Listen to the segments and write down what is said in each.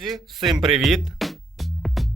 Друзі, всім привіт!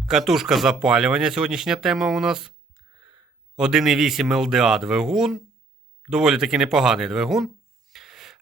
Катушка запалювання. Сьогоднішня тема у нас. 1,8 LDA двигун. Доволі таки непоганий двигун.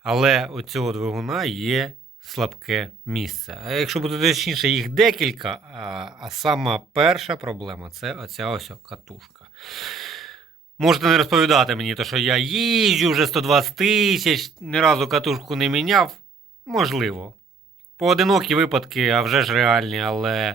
Але у цього двигуна є слабке місце. А якщо бути точніше, їх декілька. А, а сама перша проблема це оця ось катушка. Можете не розповідати мені, то, що я їжджу вже 120 тисяч, ні разу катушку не міняв. Можливо. Поодинокі випадки, а вже ж реальні, але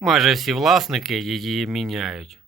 майже всі власники її міняють.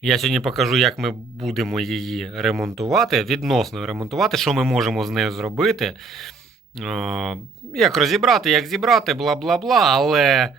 Я сьогодні покажу, як ми будемо її ремонтувати, відносно ремонтувати, що ми можемо з нею зробити. Е, Як розібрати, як зібрати, бла бла бла. Але,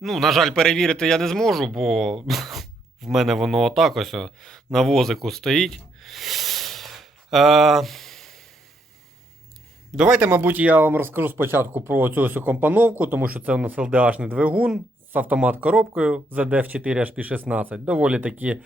ну, на жаль, перевірити я не зможу, бо в мене воно отак ось на возику стоїть. Давайте, мабуть, я вам розкажу спочатку про цю всю компоновку, тому що це у нас LDH-ний двигун з автомат-коробкою ZDF4 HP16. Доволі таки.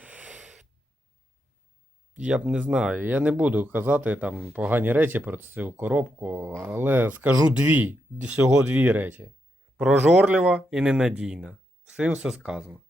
Я б не знаю, я не буду казати там погані речі про цю коробку, але скажу дві, всього дві речі. Прожорлива і ненадійна. Всім все сказано.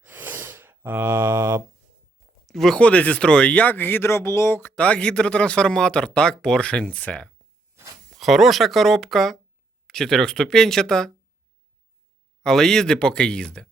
А, виходить зі строю як гідроблок, так гідротрансформатор, так поршень С. Хороша коробка, чотирьохступенчата, але їздить, поки їздить.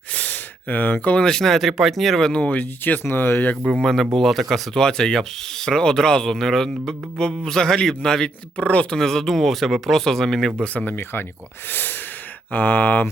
Е, Коли починає тріпати нерви, ну, чесно, якби в мене була така ситуація, я б одразу не взагалі навіть просто не задумувався би, просто замінив би все на механіку. А,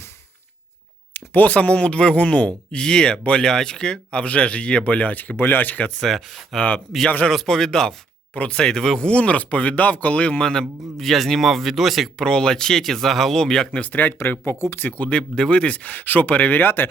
по самому двигуну є болячки, а вже ж є болячки. Болячка це. Е, я вже розповідав про цей двигун, розповідав, коли в мене я знімав відосик про лачеті загалом, як не встрять при покупці, куди дивитись, що перевіряти.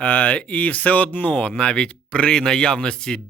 Е, і все одно, навіть при наявності.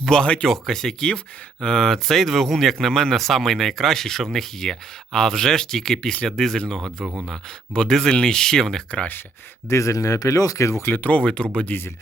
Багатьох косяків е, цей двигун, як на мене, самий найкращий, що в них є. А вже ж тільки після дизельного двигуна, бо дизельний ще в них краще. Дизельний опільовський, двохлітровий турбодізель.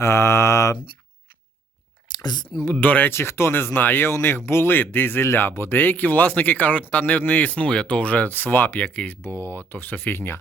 Е, До речі, хто не знає, у них були дизеля, бо деякі власники кажуть, та не, не існує, то вже свап якийсь, бо то все фігня.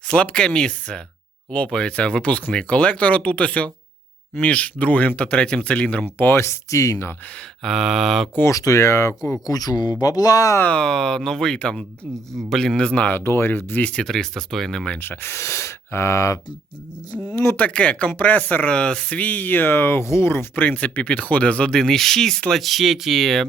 Слабке місце. Лопається випускний колектор отут ось. Між другим та третім циліндром постійно е, коштує кучу бабла. Новий там, блін, не знаю, доларів 200-300 стоїть не менше. Е, ну, таке, компресор е, свій, е, гур, в принципі, підходить з 1,6 лачеті,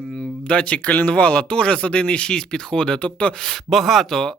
датчик коленвала теж з 1,6 підходить. Тобто багато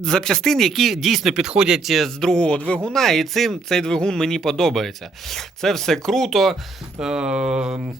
запчастин, які дійсно підходять е, з другого двигуна, і цим цей двигун мені подобається. Це все круто. Е,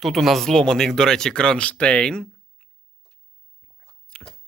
Тут у нас зломаний, до речі, кронштейн.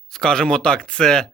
Скажімо так, це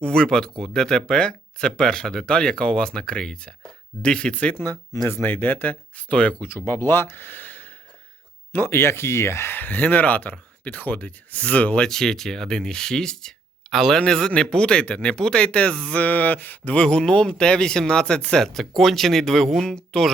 у випадку ДТП це перша деталь, яка у вас накриється. Дефіцитна, не знайдете, стоїть кучу бабла. Ну, як є. Генератор підходить з лачеті 1,6. Але не, не путайте, не путайте з е, двигуном Т-18С. Це кончений двигун, теж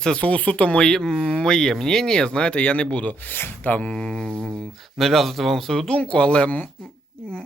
це суто моє, моє мнення. Знаєте, я не буду там нав'язувати вам свою думку, але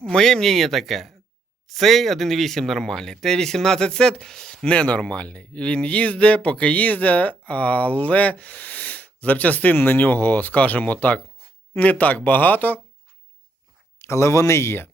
моє мнення таке. Цей 1.8 нормальний. Т-18С ненормальний. Він їздить, поки їздить, але запчастин на нього, скажімо так, не так багато. Але вони є.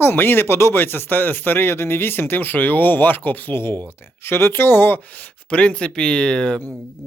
Ну, мені не подобається старий 1.8 тим, що його важко обслуговувати. Щодо цього, в принципі,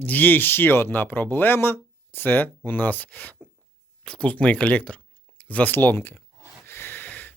є ще одна проблема. Це у нас впускний колектор заслонки.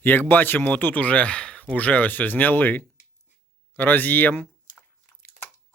Як бачимо, тут уже, уже ось зняли роз'єм.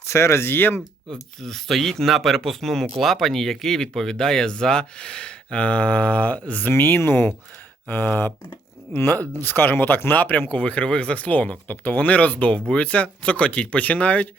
Це роз'єм е, стоїть на перепускному клапані, який відповідає за е, зміну, е, скажімо так, напрямку вихрових заслонок. Тобто вони роздовбуються, цокотіть починають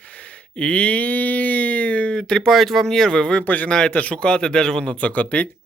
і тріпають вам нерви. Ви починаєте шукати, де ж воно цокотить.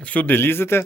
Всюди лізете.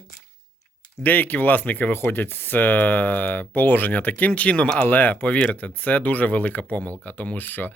Деякі власники виходять з е, положення таким чином, але повірте, це дуже велика помилка, тому що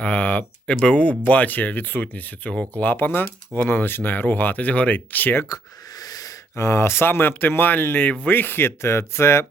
е, ЕБУ бачить відсутність цього клапана, вона починає ругатись, горить чек. А, Саме оптимальний вихід е, це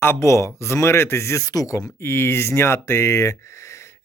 або змиритись зі стуком і зняти,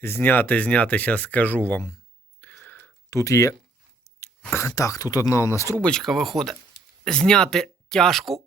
зняти, зняти, зараз скажу вам. Тут є. Так, тут одна у нас трубочка виходить. Зняти тяжку.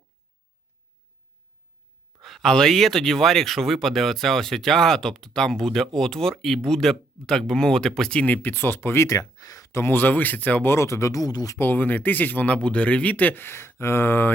Але є тоді варік, що випаде оця ось тяга, тобто там буде отвор і буде, так би мовити, постійний підсос повітря. Тому зависяться обороти до 2-2,5 тисяч, вона буде ревіти. Е,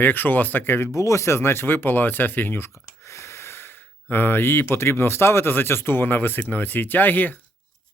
якщо у вас таке відбулося, значить випала оця фігнюшка. Е, її потрібно вставити, зачасту вона висить на оцій тягі,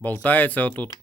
болтається отут.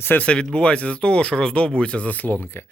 Це все відбувається з того, що роздовбуються заслонки.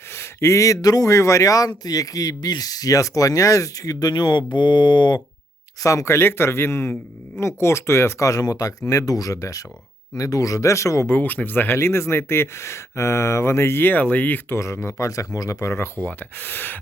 І другий варіант, який більш я склоняюсь до нього, бо сам колектор він ну, коштує, скажімо так, не дуже дешево. Не дуже дешево, беушний взагалі не знайти. Е, вони є, але їх теж на пальцях можна перерахувати.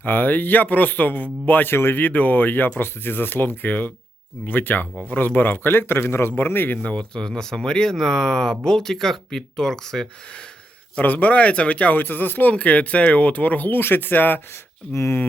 Е, я просто бачили відео, я просто ці заслонки витягував, розбирав колектор, він розборний, він от, на самарі, на болтиках під торкси. Розбирається, витягуються заслонки, цей отвор глушиться,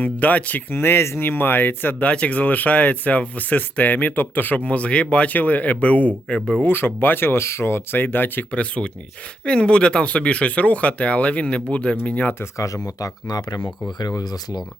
датчик не знімається, датчик залишається в системі, тобто, щоб мозги бачили ЕБУ, ЕБУ, щоб бачило, що цей датчик присутній. Він буде там собі щось рухати, але він не буде міняти, скажімо так, напрямок вихревих заслонок.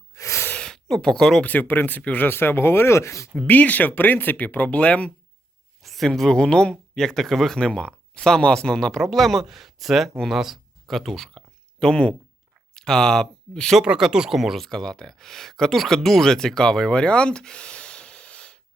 Ну, по коробці, в принципі, вже все обговорили. Більше, в принципі, проблем з цим двигуном, як такових, нема. Сама основна проблема це у нас катушка. Тому, а, що про катушку можу сказати? Катушка дуже цікавий варіант.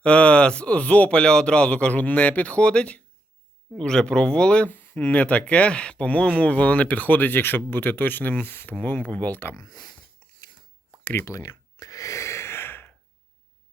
Е, з Опеля одразу кажу, не підходить. Вже пробували. Не таке. По-моєму, воно не підходить, якщо бути точним, по-моєму, по болтам. Кріплення.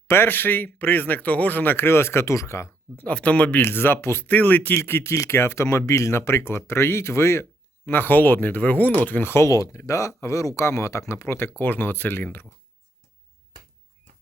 Перший признак того, що накрилась катушка. Автомобіль запустили тільки-тільки автомобіль, наприклад, троїть, ви на холодний двигун, от він холодний, да? а ви руками отак напроти кожного циліндру.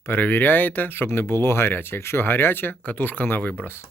Перевіряєте, щоб не було гаряче. Якщо гаряче, катушка на виброс.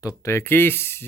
Тобто якийсь,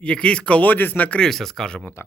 якийсь колодязь накрився, скажімо так.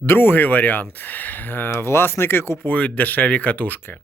Другий варіант. Е, Власники купують дешеві катушки.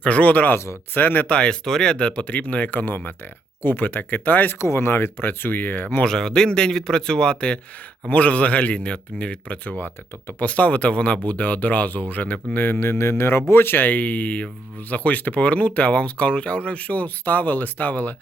Кажу одразу, це не та історія, де потрібно економити. Купите китайську, вона відпрацює, може один день відпрацювати, а може взагалі не, відпрацювати. Тобто поставите, вона буде одразу вже не, не, не, не, не робоча, і захочете повернути, а вам скажуть, а вже все, ставили, ставили.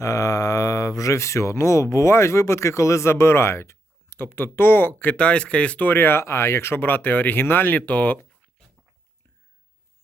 Е, вже все. Ну, бувають випадки, коли забирають. Тобто, то китайська історія, а якщо брати оригінальні, то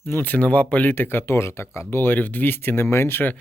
ну, цінова політика теж така. Доларів 200 не менше. Е,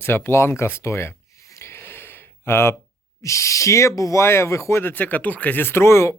ця планка стоїть. Е, ще буває, виходить ця катушка зі строю.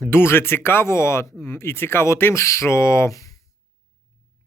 Дуже цікаво. І цікаво тим, що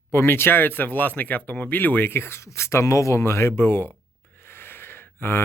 помічаються власники автомобілів, у яких встановлено ГБО.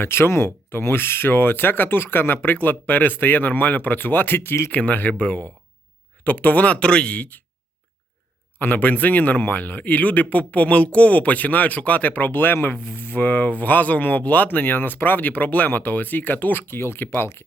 Чому? Тому що ця катушка, наприклад, перестає нормально працювати тільки на ГБО. Тобто вона троїть, а на бензині нормально. І люди помилково починають шукати проблеми в, в газовому обладнанні, а насправді проблема то цій катушки, йолки-палки.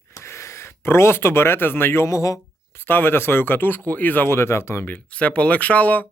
Просто берете знайомого, ставите свою катушку і заводите автомобіль. Все полегшало,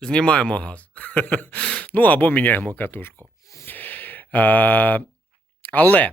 знімаємо газ. ну або міняємо катушку. Але,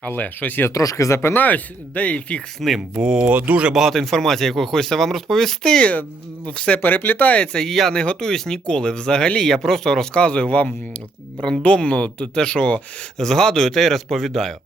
але щось я трошки запинаюсь, де і фіг з ним, бо дуже багато інформації, яку хочеться вам розповісти, все переплітається, і я не готуюсь ніколи взагалі. Я просто розказую вам рандомно те, що згадую, те й розповідаю.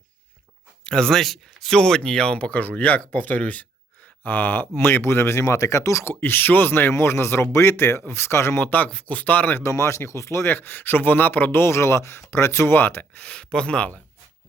Значить, сьогодні я вам покажу, як повторюсь. Ми будемо знімати катушку, і що з нею можна зробити, скажімо так, в кустарних домашніх условіях, щоб вона продовжила працювати. Погнали!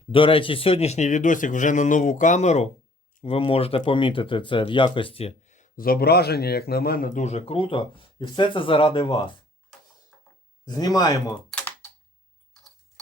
До речі, сьогоднішній відосик вже на нову камеру. Ви можете помітити це в якості зображення, як на мене, дуже круто. І все це заради вас. Знімаємо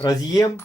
роз'єм.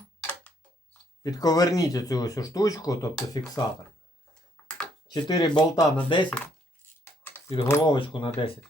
Підковерніть цю ось штучку, тобто фіксатор. 4 болта на 10. Під головочку на 10.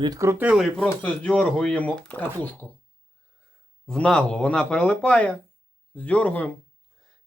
Відкрутили і просто здьоргуємо катушку. В нагло вона прилипає, здьоргуємо.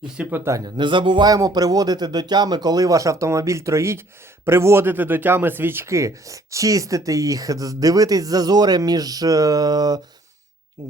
І всі питання. Не забуваємо приводити до тями, коли ваш автомобіль троїть, приводити до тями свічки, чистити їх, дивитись зазори між е,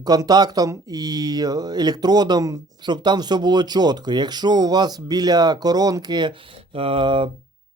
контактом і е, електродом, щоб там все було чітко. Якщо у вас біля коронки е,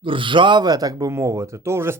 ржаве, так би мовити, то вже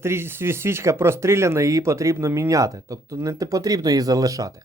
свічка простріляна, її потрібно міняти. Тобто не потрібно її залишати.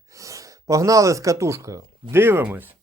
Погнали з катушкою. Дивимось.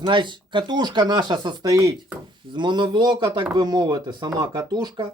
Значить, катушка наша состоїть з моноблока, так би мовити, сама катушка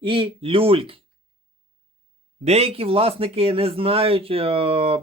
і люльки. Деякі власники не знають, е,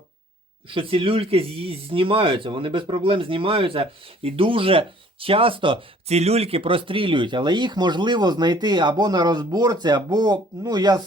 що ці люльки знімаються. Вони без проблем знімаються. І дуже часто ці люльки прострілюють, але їх можливо знайти або на розборці, або, ну, я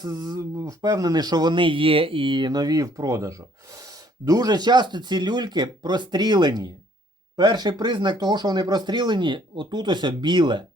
впевнений, що вони є і нові в продажу. Дуже часто ці люльки прострілені. Перший признак того, що вони прострілені, отут ось біле.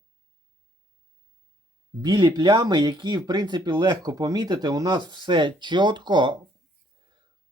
Білі плями, які, в принципі, легко помітити. У нас все чітко.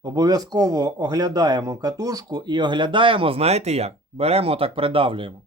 Обов'язково оглядаємо катушку і оглядаємо, знаєте як? Беремо так, придавлюємо.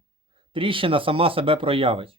Тріщина сама себе проявить.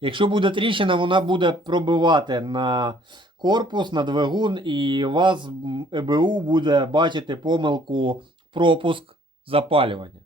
Якщо буде тріщина, вона буде пробивати на корпус, на двигун, і у вас ЕБУ буде бачити помилку пропуск запалювання.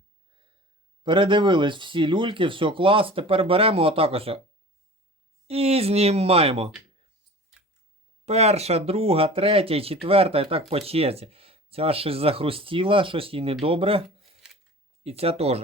Передивились всі люльки, все клас. Тепер беремо отак ось. І знімаємо. Перша, друга, третя і четверта, і так по черзі. Ця щось захрустіла, щось їй недобре. І ця теж.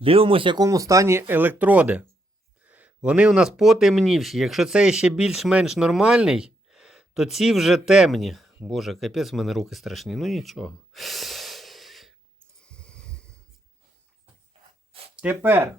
Дивимось, в якому стані електроди. Вони у нас потемнівші. Якщо це ще більш-менш нормальний, то ці вже темні. Боже, капець, в мене руки страшні. Ну нічого. Тепер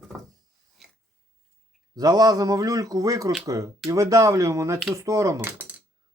залазимо в люльку викруткою і видавлюємо на цю сторону.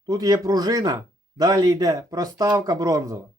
Тут є пружина, далі йде проставка бронзова.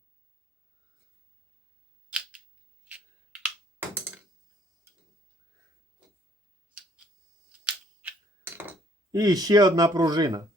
І ще одна пружина.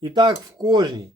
І так в кожній.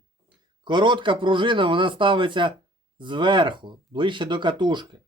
Коротка пружина вона ставиться зверху, ближче до катушки.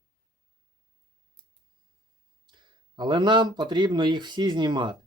Але нам потрібно їх всі знімати.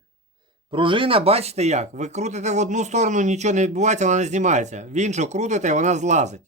Пружина, бачите як? Ви крутите в одну сторону, нічого не відбувається, вона не знімається. В іншу крутите, вона злазить.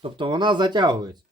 Тобто вона затягується.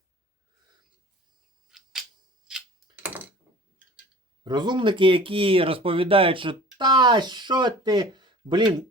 Розумники, які розповідають, що та що ти. Блін,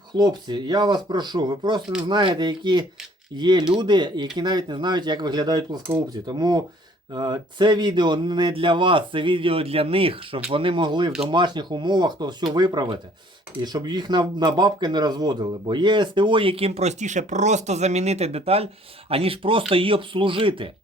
хлопці, я вас прошу, ви просто не знаєте, які є люди, які навіть не знають, як виглядають плоскоупці. Тому е, це відео не для вас, це відео для них, щоб вони могли в домашніх умовах то все виправити. І щоб їх на, на бабки не розводили. Бо є СТО, яким простіше просто замінити деталь, аніж просто її обслужити.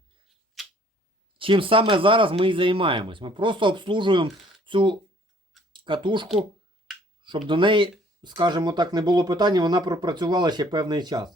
Чим саме зараз ми і займаємось. Ми просто обслужуємо цю катушку, щоб до неї, скажімо так, не було питань, вона пропрацювала ще певний час.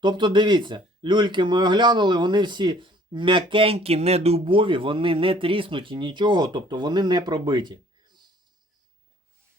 Тобто, дивіться, люльки ми оглянули, вони всі м'якенькі, не дубові, вони не тріснуті, нічого, тобто вони не пробиті.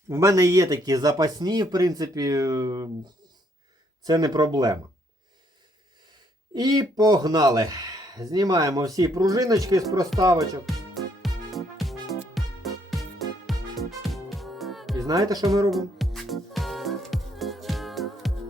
У мене є такі запасні, в принципі, е, це не проблема. І погнали. Знімаємо всі пружиночки з проставочок. Знаєте, що ми робимо?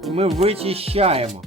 Ми вичищаємо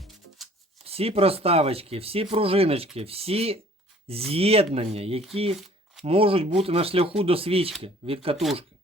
всі проставочки, всі пружиночки, всі з'єднання, які можуть бути на шляху до свічки від катушки.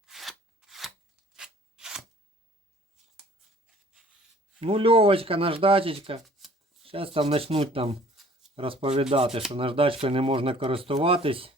Нульовочка, наждачечка. Зараз там почнуть там розповідати, що наждачкою не можна користуватись.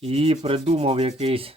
Її придумав якийсь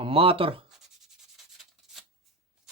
аматор.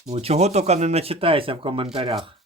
Бо чого тільки не начитайся в коментарях.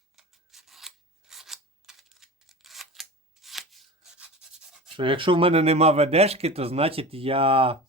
Що якщо в мене нема ведешки, то значить я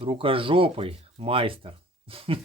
рукожопий майстер.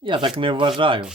Я так не вважаю.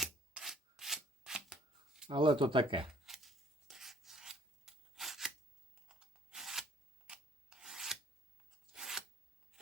Але то таке.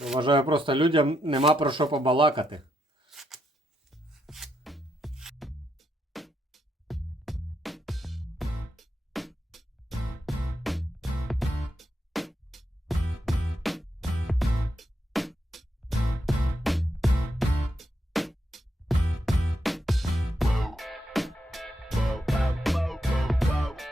Вважаю, просто людям нема про що побалакати.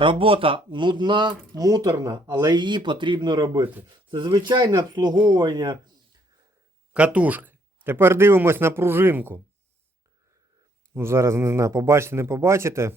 Робота нудна, муторна, але її потрібно робити. Це звичайне обслуговування катушки. Тепер дивимось на пружинку. Ну, зараз не знаю, побачите, не побачите.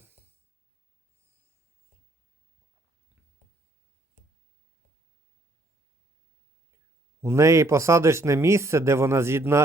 У неї посадочне місце, де вона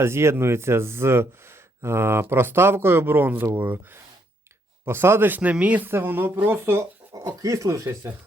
з'єднується з а, проставкою бронзовою. Посадочне місце, воно просто окислившеся.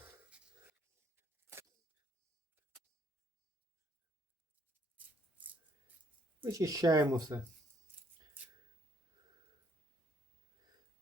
Вичищаємо все.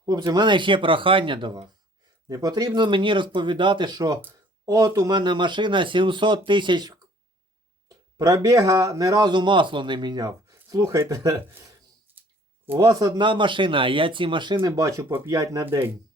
Хлопці, в мене ще прохання до вас. Не потрібно мені розповідати, що от у мене машина 700 тисяч пробіга, ні разу масло не міняв. Слухайте, у вас одна машина, я ці машини бачу по 5 на день.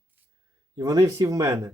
І вони всі в мене.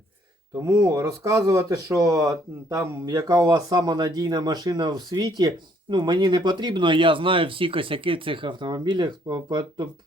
Тому розказувати, що там яка у вас сама надійна машина в світі, ну мені не потрібно, я знаю всі косяки цих автомобілів,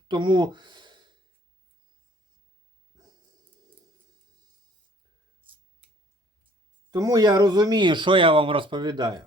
тому. Тому я розумію, що я вам розповідаю.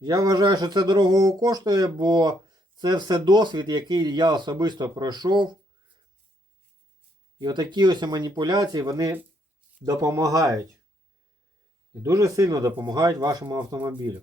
Я вважаю, що це дорого коштує, бо це все досвід, який я особисто пройшов. І отакі ось маніпуляції вони допомагають. І дуже сильно допомагають вашому автомобілю.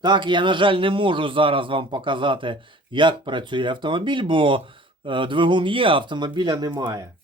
Так, я, на жаль, не можу зараз вам показати, як працює автомобіль, бо е, двигун є, а автомобіля немає.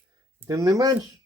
Тим не менш,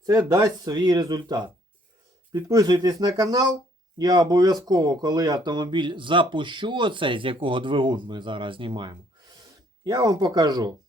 це дасть свій результат. Підписуйтесь на канал. Я обов'язково, коли автомобіль запущу, оцей, з якого двигун ми зараз знімаємо, я вам покажу,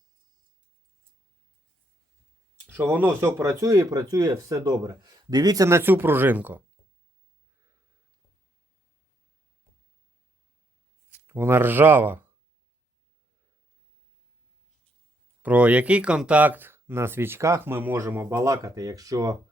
що воно все працює і працює все добре. Дивіться на цю пружинку. Вона ржава. Про який контакт на свічках ми можемо балакати, якщо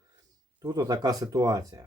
тут отака ситуація.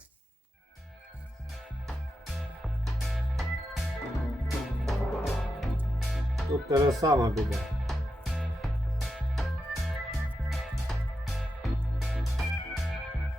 Тут те же саме буде.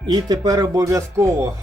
І тепер обов'язково.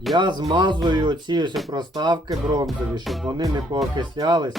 Я змазую ці ось проставки бронзові, щоб вони не поокислялись.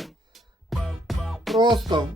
Просто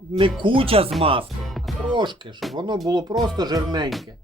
не куча змазки, а трошки, щоб воно було просто жирненьке.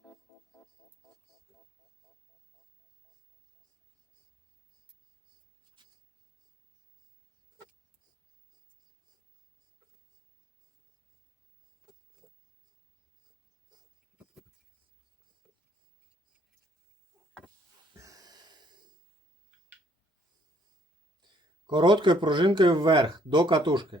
Короткою пружинкою вверх до катушки.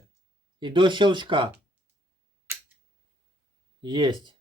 І до щелчка. Єсть.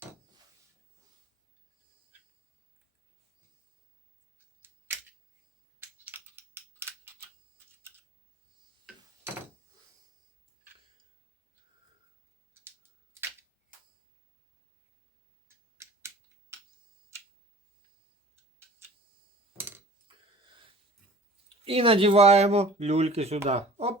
І надіваємо люльки сюди. Оп.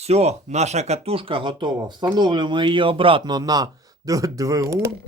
Все, наша катушка готова. Встановлюємо її обратно на двигун.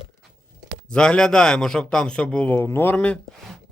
Заглядаємо, щоб там все було в нормі.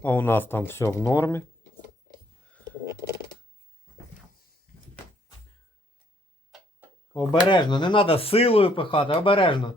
А у нас там все в нормі. Обережно, не треба силою пихати, обережно.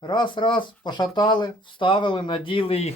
Раз, раз, пошатали, вставили, наділи їх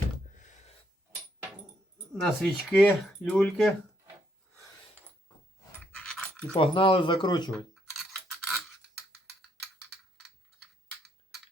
на свічки, люльки. І погнали закручувати.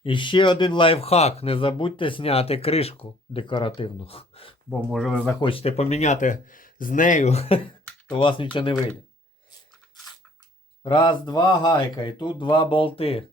І ще один лайфхак. Не забудьте зняти кришку декоративну. Бо може ви захочете поміняти з нею, то у вас нічого не вийде. Раз, два гайка, і тут два болти.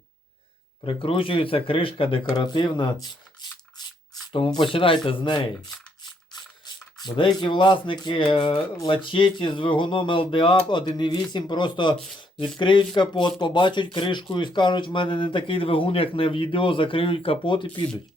Прикручується кришка декоративна. Тому починайте з неї. Деякі власники е, лачеті з двигуном LDA 1.8 просто відкриють капот, побачать кришку і скажуть, в мене не такий двигун, як на відео, закриють капот і підуть.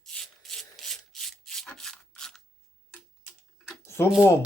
З умом.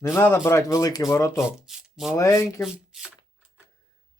Не треба брати великий вороток. Маленьким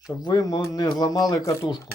щоб ви не зламали катушку.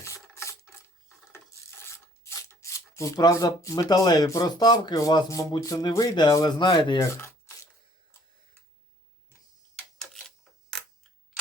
Тут, правда, металеві проставки, у вас, мабуть, це не вийде, але знаєте як.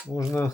Можна,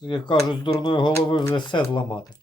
як кажуть, з дурної голови вже все зламати.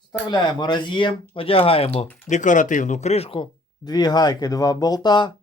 Вставляємо роз'єм, одягаємо декоративну кришку, дві гайки, два болта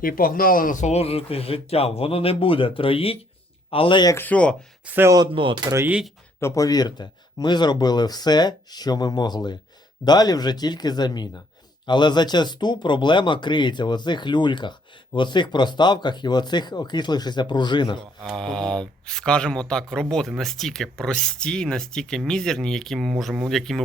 і погнали насолоджуватись життям. Воно не буде троїть. Але якщо все одно троїть, то повірте, ми зробили все, що ми могли. Далі вже тільки заміна. Але зачасту проблема криється в оцих люльках, в оцих проставках і в оцих окислившися пружинах. А, скажімо так, роботи настільки прості, настільки мізерні, які ми можемо, які ми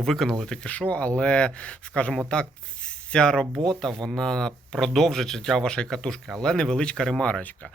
виконали таке що, але, скажімо так, ця робота вона продовжить життя вашої катушки, але невеличка ремарочка.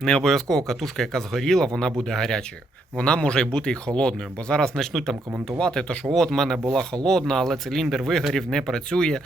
Не обов'язково катушка, яка згоріла, вона буде гарячою. Вона може й бути і холодною, бо зараз почнуть там коментувати, то що от в мене була холодна, але циліндр вигорів, не працює.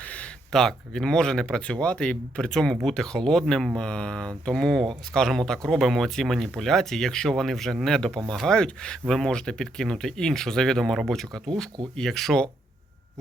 Так, він може не працювати і при цьому бути холодним. е, Тому, скажімо так, робимо ці маніпуляції. Якщо вони вже не допомагають, ви можете підкинути іншу завідомо робочу катушку. І якщо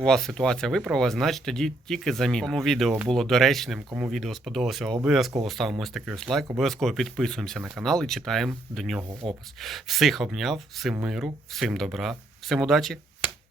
у вас ситуація виправилась, значить тоді тільки заміна. Кому відео було доречним, кому відео сподобалося, обов'язково ставимо ось такий ось лайк, обов'язково підписуємося на канал і читаємо до нього опис. Всіх обняв, всім миру, всім добра, всім удачі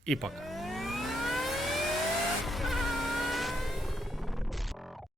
і пока.